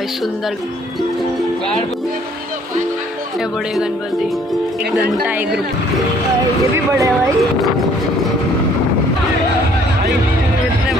भाई सुंदर। बड़े गणपति। एक घंटा एक ग्रुप। ये भी बड़े हैं भाई।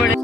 बड़े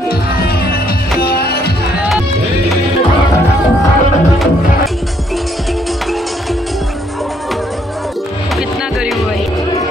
कितना करीब भाई।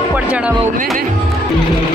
ऊपर चढ़ा हुआ मैं।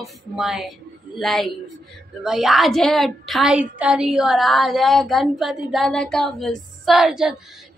Another day लाइफ तो भाई, आज है अट्ठाईस तारीख और आज है गणपति दादा का विसर्जन।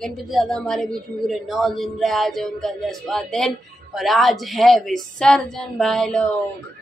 गणपति दादा हमारे बीच में पूरे नौ दिन रहे, आज है उनका दसवा दिन और आज है विसर्जन, भाई लोग।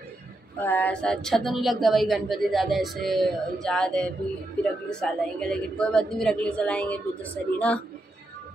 ऐसा अच्छा तो नहीं लगता भाई गणपति दादा ऐसे जा रहे अभी फिर अगले साल आएँगे, लेकिन कोई बात नहीं फिर अगले साल आएँगे भी तो सही ना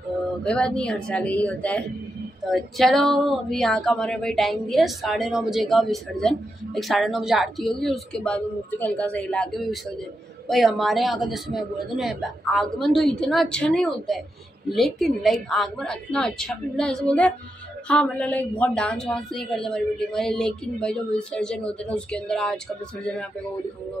तो कोई बात नहीं, हर साल यही होता है। तो चलो, अभी यहाँ का हमारे भाई टाइम दिया, साढ़े नौ बजे का विसर्जन। एक साढ़े नौ बजे आरती होगी, उसके बाद मूर्ति को हल्का सा हिला के विसर्जन। भाई हमारे यहाँ का, जैसे मैं बोला था ना, आगमन तो इतना अच्छा नहीं होता है, लेकिन लाइक आगमन इतना अच्छा पिघला ऐसे बोलते हैं हाँ मतलब लाइक बहुत डांस वांस नहीं करते हमारी बिल्डिंग वाले, लेकिन भाई जो विसर्जन होते हैं ना, उसके अंदर आज का विसर्जन मैं आप लोगों को दिखाऊँगा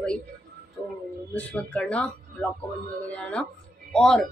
भाई। तो मिस मत करना ब्लॉग को बंद करके जाना। और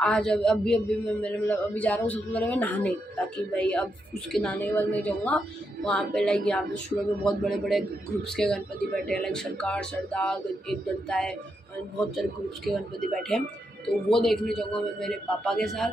आज अब अभी अभी मैं, मेरे मतलब अभी जा रहा हूँ सबसे पहले मैं नहाने, ताकि भाई अब उसके नहाने के बाद मैं जाऊँगा, वहाँ पे लाइक यहाँ पे शुरू में बहुत बड़े बड़े ग्रुप्स के गणपति बैठे हैं लाइक सरकार, सरदार, एक जनता है, और बहुत सारे ग्रुप्स के गणपति बैठे हैं तो वो देखने जाऊँगा मैं मेरे पापा के साथ,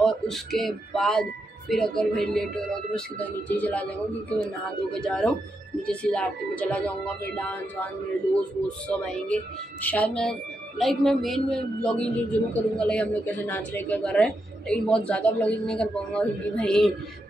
और उसके बाद फिर अगर भाई लेट हो रहा हो तो मैं सीधा नीचे ही चला जाऊँगा, क्योंकि मैं नहा धो के जा रहा हूँ, नीचे सीधा आरती में चला जाऊँगा, फिर डांस वांस मेरे दोस्त वोस्त सब आएँगे, शायद मैं लाइक मैं मेन में ब्लॉगिंग जो ज़रूर करूँगा लाइक हम लोग कैसे नाच रहे, क्या कर रहे हैं, लेकिन बहुत ज़्यादा ब्लॉगिंग नहीं कर पाऊँगा क्योंकि भाई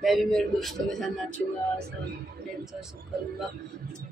मैं भी मेरे दोस्तों के साथ नाचूँगा, सब डांसर सब करूँगा।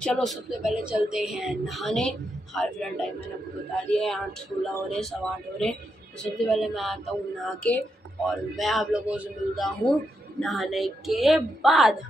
चलो सबसे पहले चलते हैं नहाने। हाल फ़िलहाल टाइम मैंने आपको बता दिया है, आठ सोलह हो रहे, सवा आठ हो रहे। तो सबसे पहले मैं आता हूँ नहा के और मैं आप लोगों से मिलता हूँ नहाने के बाद,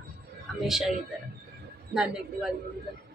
हमेशा की तरह। नहाने के बाद मिलता है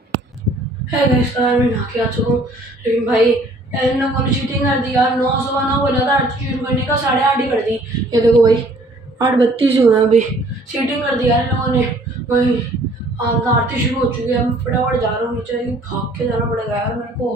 यार मैं नहा के आ चुका हूँ, लेकिन भाई लोगों ने चीटिंग कर दी यार नौ सवा नौ बोला था आरती शुरू करने का साढ़े आठ ही कर दी ये देखो भाई आठ बत्तीस हुए हैं अभी चीटिंग कर दी यार लोगों ने भाई आरती शुरू हो चुकी है फटाफट जा रहा हूँ नीचे भाग के जाना पड़ेगा यार मेरे को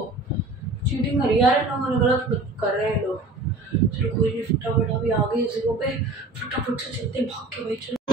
चीटिंग करी यार इन लोगों ने गलत कर रहे हैं लोग चलो कोई नहीं फटाफट अभी आ गई इस पे फटाफट से चलते भाग के भाई चलो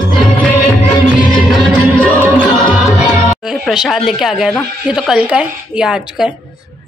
ये प्रसाद लेके आ गया ना, ये तो कल का है, ये आज का है,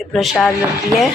ये प्रसाद लगती है।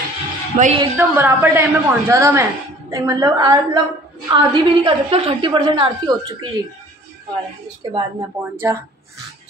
भाई, एकदम बराबर टाइम में पहुँचा था मैं। लाइक मतलब मतलब आधी भी नहीं कर सकते थर्टी परसेंट आरती हो चुकी थी। और उसके बाद मैं पहुँचा।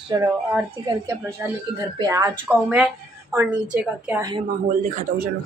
चलो, आरती करके प्रसाद लेके घर पे आ चुका हूँ मैं। और नीचे का क्या है, माहौल दिखाता हूँ, चलो।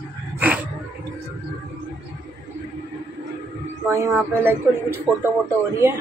वहीं वहाँ पे लाइक थोड़ी कुछ फ़ोटो वोटो हो रही है।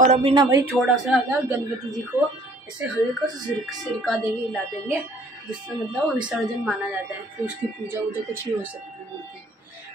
और अभी ना भाई, थोड़ा सा गणपति जी को ऐसे हल्का सा सिर सिरका देंगे, हिला देंगे, जिससे मतलब वो विसर्जन माना जाता है। फिर उसकी पूजा वूजा कुछ नहीं हो सकती मूर्ति।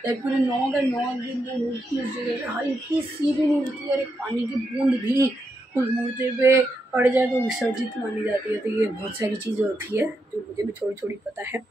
लाइक पूरे नौ का नौ दिन जो मूर्ति उस जगह हल्की सी भी नहीं होती और एक पानी की बूंद भी उस मूर्ति पे पड़ जाए तो विसर्जित मानी जाती है। तो ये बहुत सारी चीज़ें होती है जो मुझे भी थोड़ी थोड़ी पता है।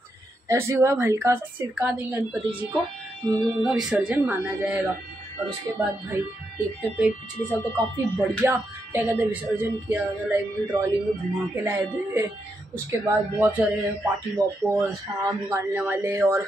ऐसे हुआ हल्का सा सिरका देंगे गणपति जी को, उनका विसर्जन माना जाएगा। और उसके बाद भाई, देखते पे पिछले साल तो काफ़ी बढ़िया क्या कहते हैं, विसर्जन किया था लाइक ट्रॉली में घुमा के लाए थे। उसके बाद बहुत सारे पार्टी बॉपर्स हाँ निकालने वाले और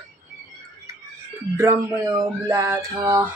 ड्रम बुलाया था,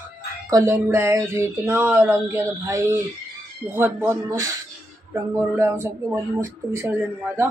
कलर उड़ाए थे, इतना रंग किया था भाई। बहुत बहुत मस्त रंग और उड़ाया सबके बहुत मस्त विसर्जन हुआ था।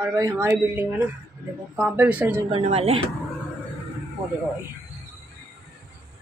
और भाई, हमारी बिल्डिंग में ना, देखो, कहाँ पे विसर्जन करने वाले हैं? वो देखो भाई,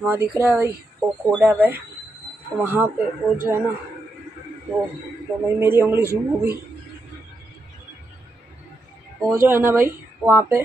वहाँ दिख रहा है भाई, वो खोला है भाई। वहाँ पे वो जो है ना वो तो भाई मेरी उंगली जूम हो गई। वो जो है ना भाई, वहाँ पे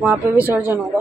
वहाँ पे विसर्जन होगा।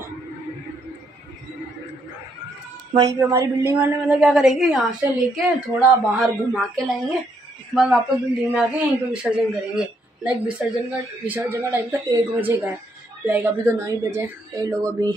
वहीं पे हमारी बिल्डिंग वाले मतलब क्या करेंगे, यहाँ से लेके थोड़ा बाहर घुमा के लाएँगे। उसके बाद वापस बिल्डिंग में आके यहीं पे विसर्जन करेंगे। लाइक विसर्जन का विसर्जन का टाइम तो एक बजे का है। लाइक अभी तो नौ ही बजे ये लोग अभी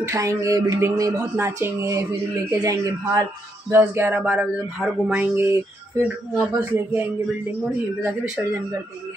उठाएँगे बिल्डिंग में बहुत नाचेंगे फिर लेके जाएँगे बाहर। दस ग्यारह बारह बजे तक बाहर घुमाएँगे फिर वापस लेके आएँगे बिल्डिंग में यहीं पे जाके विसर्जन कर देंगे।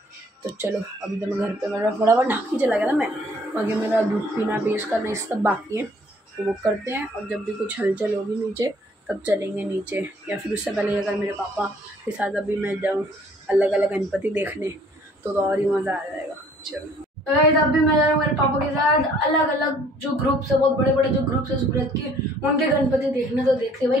तो चलो अभी तो मैं घर पे मेरा फटाफट नहा के चला गया था मैं। बाकी मेरा दूध पीना पेस्ट करना ये सब बाकी है। तो वो करते हैं और जब भी कुछ हलचल होगी नीचे तब चलेंगे नीचे। या फिर उससे पहले अगर मेरे पापा के साथ अभी मैं जाऊँ अलग अलग गणपति देखने तो, तो और ही मज़ा आ जाएगा। चलो। तो गाइस अब भी मैं जा रहा हूँ मेरे पापा के साथ। अलग अलग जो ग्रुप्स है, बहुत बड़े बड़े जो ग्रुप्स है सूरत के, उनके गणपति देखने तो देखते भाई,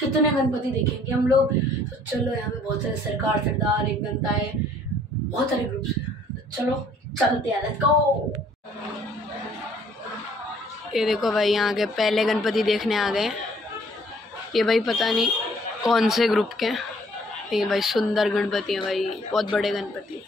कितने गणपति देखेंगे हम लोग? तो चलो, यहाँ पे बहुत सारे सरकार, सरदार, एक घंटा है। बहुत सारे ग्रुप्स हैं। तो चलो, चलते हैं। गो ये देखो भाई, यहाँ के पहले गणपति देखने आ गए। ये भाई, पता नहीं कौन से ग्रुप के ये भाई, सुंदर गणपति हैं भाई। बहुत बड़े गणपति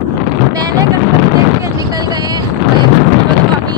पहले गणपति देख के निकल गए हैं भाई तो काफ़ी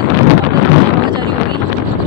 आवाज़ आ रही होगी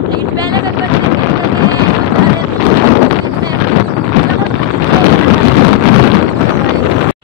लेकिन पहले गणपति देख के निकल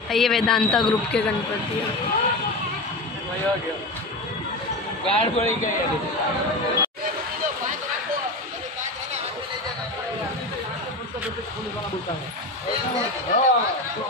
गए ये वेदांता ग्रुप के गणपति हैं।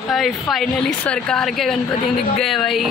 भाई फाइनली सरकार के गणपति दिख गए भाई।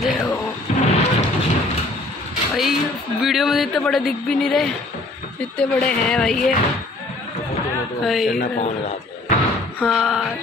देखो भाई वीडियो में इतने बड़े दिख भी नहीं रहे। इतने बड़े हैं भाई ये। भाई हाँ।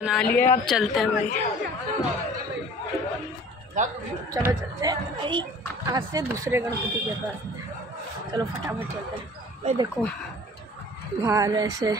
बना लिए अब चलते हैं भाई। चलो चलते हैं। भाई आज से दूसरे गणपति के पास। चलो फटाफट चलते हैं। भाई देखो बाहर ऐसे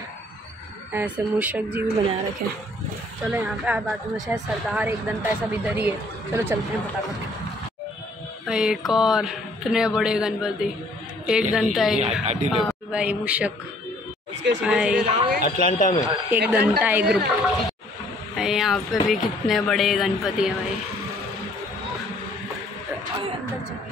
ऐसे मूषक जी भी बना रखे हैं। चलो यहाँ पे आ बाजू में शायद सरदार एक घंटा ऐसा इधर ही है। चलो चलते हैं फटाफट। एक और इतने बड़े गणपति। एक घंटा ही हाँ, भाई मूषक। भाई अटलांटा में। एक घंटा एक ग्रुप भाई यहाँ पे भी कितने बड़े गणपति हैं भाई।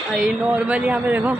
भाई नॉर्मल यहाँ पे देखो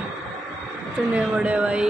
इतने बड़े भाई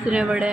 इतने बड़े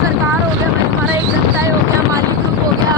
सरकार हो गया भाई हमारा एक घंटा हो गया माली ग्रुप हो गया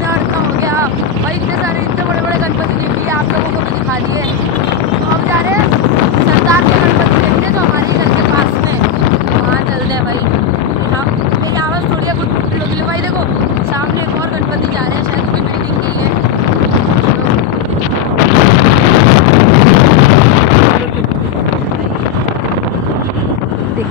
का हो गया भाई इतने सारे इतने बड़े बड़े गणपति देख लिए आप लोगों को भी दिखा दिए तो अब जा रहे हैं सरदार के गणपति देखने तो हमारे घर के पास में तो वहाँ चलते हैं भाई हम मेरी आवाज़ थोड़ी है कुछ लोग भाई देखो सामने एक और गणपति जा रहे हैं शायद कोई बिल्डिंग की है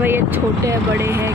देखते भाई ये छोटे हैं, बड़े हैं,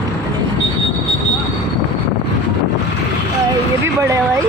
कितने ये भी बड़े हैं भाई।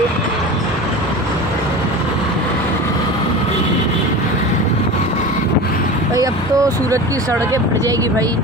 भाई, अब तो सूरत की सड़कें भर जाएगी भाई।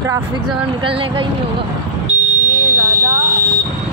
ट्रैफ़िक से निकलने का ही नहीं होगा। इतने ज़्यादा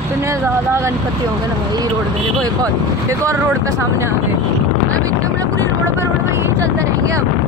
इतने ज़्यादा गणपति होंगे ना भाई रोड पे। देखो एक और एक और रोड पे सामने आ गए। अब इतने बड़े पूरी रोड पे रोड पे यही चलते रहेंगे अब।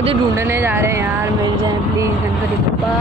गणपति ढूंढने जा रहे हैं यार मिल जाए प्लीज गणपति पापा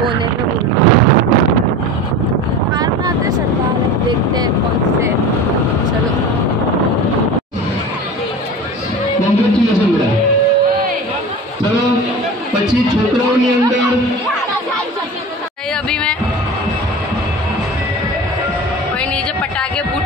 कोने पे ढूंढ हार बनाते सरदार अब देखते हैं कौन से चलो કોંગ્રેચ્યુલેશન બેટા ચલો પછી છોકરાઓની અંદર भाई अभी मैं वही नीचे पटाखे फूटने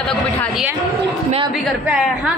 दादा को बिठा दिया है। मैं अभी घर पे आया हाँ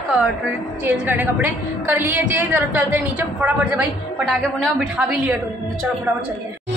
चेंज करने कपड़े कर लिए चेंज चलो चलते हैं नीचे, फटाफट से भाई, पटाखे बुने और बिठा भी लिया टोली चलो फटाफट चलिए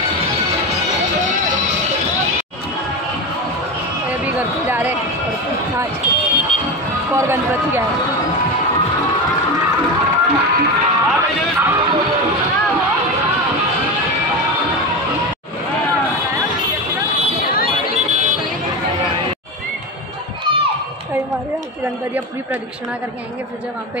हमारे यहाँ की गणपतियाँ पूरी प्रदक्षिणा करके आएँगे। फिर जब वहाँ पे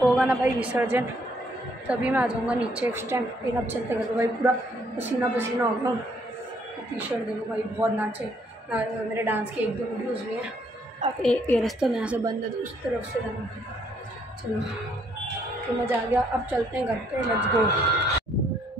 होगा ना भाई विसर्जन, तभी मैं आ जाऊँगा नीचे इस टाइम फिर अब चलते करके भाई, पूरा पसीना पसीना हो गया। टी शर्ट देखो भाई, बहुत नाचे। ना, मेरे डांस के एक दो वीडियोज़ भी हैं। अब ये रास्ता यहाँ से बंद है तो उस तरफ़ से जाना चलो। तो मज़ा आ गया। अब चलते हैं घर पे। लेट्स गो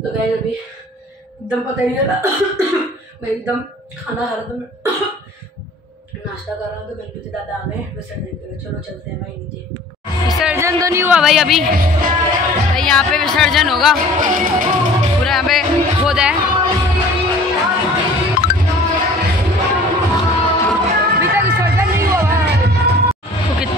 तो गए अभी एकदम पता नहीं चला। मैं एकदम खाना खा रहा था। नाश्ता कर रहा हूँ तो गणपति दादा आ गए। विसर्जन के लिए। चलो चलते हैं भाई नीचे। विसर्जन तो नहीं हुआ भाई अभी। भाई, यहाँ पे विसर्जन होगा। पूरा यहाँ पे खोद है।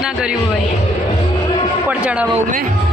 तो गरीब भाई। ऊपर चढ़ा हुआ हूँ मैं।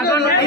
Gracias.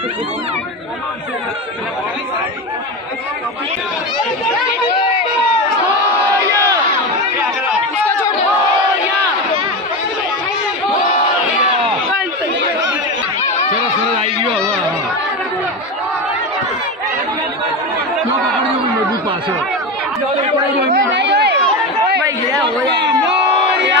भाई गिरा हो गया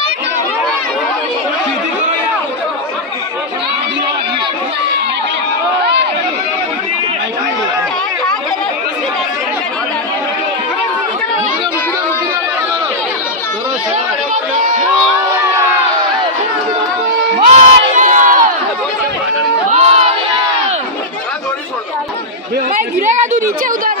भाई गिरेगा तू नीचे उधर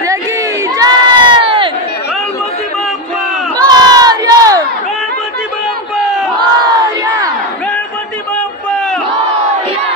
जगी जय गणपती बाप्पा मोरया गणपती बाप्पा मोरया गणपती बाप्पा मोरया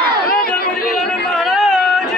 गणपती गणपती महाराज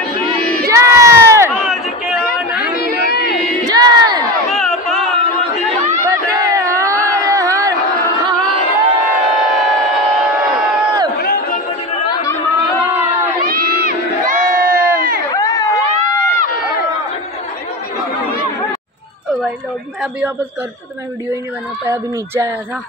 मैं अभी वापस पे तो मैं वीडियो ही नहीं बना पाया, अभी नीचे आया था।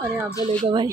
और यहाँ पे लेकर भाई,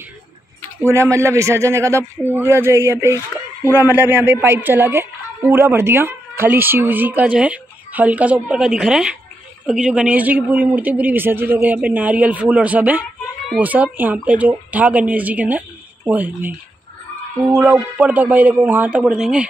पूरा मतलब विसर्जन देखा था, पूरा जो यहाँ पे पूरा मतलब यहाँ पे पाइप चला के पूरा भर दिया। खाली शिव जी का जो है, हल्का सा ऊपर का दिख रहा है। बाकी जो गणेश जी की पूरी मूर्ति पूरी विसर्जित हो गई, यहाँ पे नारियल फूल और सब है, वो सब यहाँ पे जो था गणेश जी के अंदर, वो है भाई। पूरा ऊपर तक भाई देखो, वहाँ तक भर देंगे।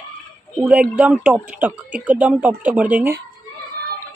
पूरा एकदम टॉप तक, एकदम टॉप तक भर देंगे।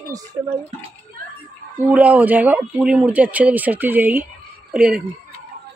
उससे भाई पूरा हो जाएगा और पूरी मूर्ति अच्छे से विसर्जित जाएगी। और ये देखो,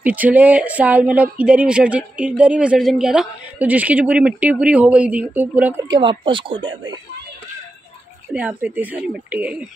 पिछले साल मतलब इधर ही विसर्जन, इधर ही विसर्जन किया था तो जिसकी जो पूरी मिट्टी पूरी हो गई थी, वो पूरा करके वापस खोदा है भाई। यहाँ पे इतनी सारी मिट्टी है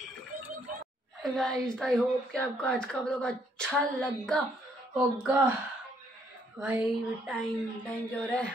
गाइस आई होप कि आपको आज का ब्लॉग अच्छा लगा होगा। भाई टाइम टाइम जो रहा है?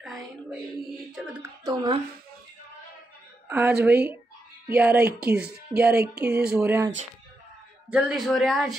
टाइम भाई, चलो दिखाता हूँ मैं। आज भाई ग्यारह इक्कीस ग्यारह इक्कीस सो रहे हैं आज। जल्दी सो रहे हैं आज।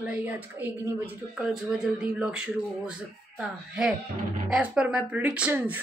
लाइक आज का एक नहीं बजी तो कल सुबह जल्दी ब्लॉग शुरू हो सकता है। एज पर माई प्रोडिक्शंस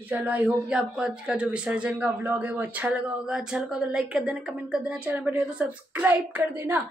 चलो आई होप कि आपको आज का जो विसर्जन का ब्लॉग है वो अच्छा लगा होगा। अच्छा लगा तो लाइक कर देना कमेंट कर देना चैनल पर तो सब्सक्राइब कर देना।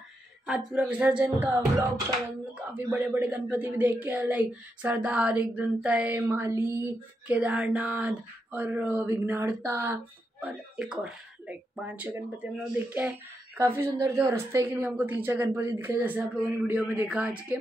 आज पूरा विसर्जन का ब्लॉग का काफ़ी बड़े बड़े गणपति भी देख लाइक सरदार, एक दंतय माली, केदारनाथ और विघ्नार्ता और एक और लाइक पाँच छः गणपति हम लोग देख के आए काफ़ी सुंदर थे और रास्ते के लिए हमको तीन चार गणपति दिखे, जैसे आप लोगों ने वीडियो में देखा आज के।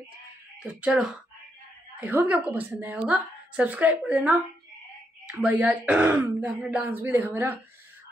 तो चलो आई होप कि आपको पसंद आया होगा। सब्सक्राइब कर देना। भाई, आज आपने डांस भी देखा मेरा।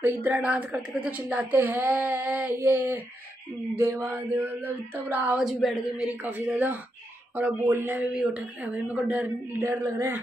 भाई, इतना डांस करते करते चिल्लाते हैं, ये, देवा देवा मतलब इतना आवाज़ भी बैठ गई मेरी काफ़ी ज़्यादा। और अब बोलने में भी उठक रहा है। भाई, मेरे को डर डर लग रहा है।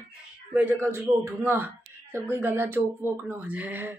भाई, जब कल सुबह उठूँगा, सब कोई गला चौक वोक ना हो जाए।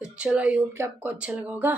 तो चलो आई होप कि आपको अच्छा लगा होगा।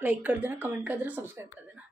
लाइक कर देना कमेंट कर देना सब्सक्राइब कर देना।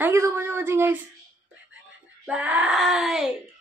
Thank you so much watching guys bye